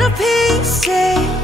little pieces.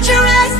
put your ass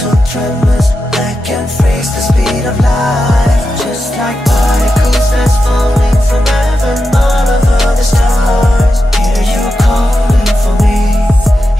to tremors that can freeze the speed of light. Just like particles that's falling from heaven all over the stars. Hear you calling for me,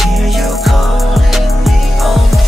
hear you calling me on the.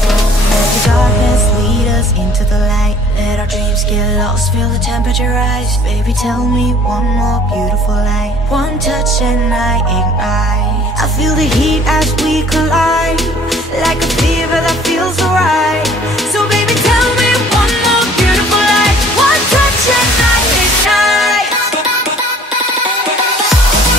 Let the darkness lead us into the light. Let our dreams get lost, feel the temperature rise. Baby, tell me one more beautiful light. One touch and I ignite. I feel the heat as we collide.